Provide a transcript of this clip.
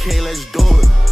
okay, let's do it.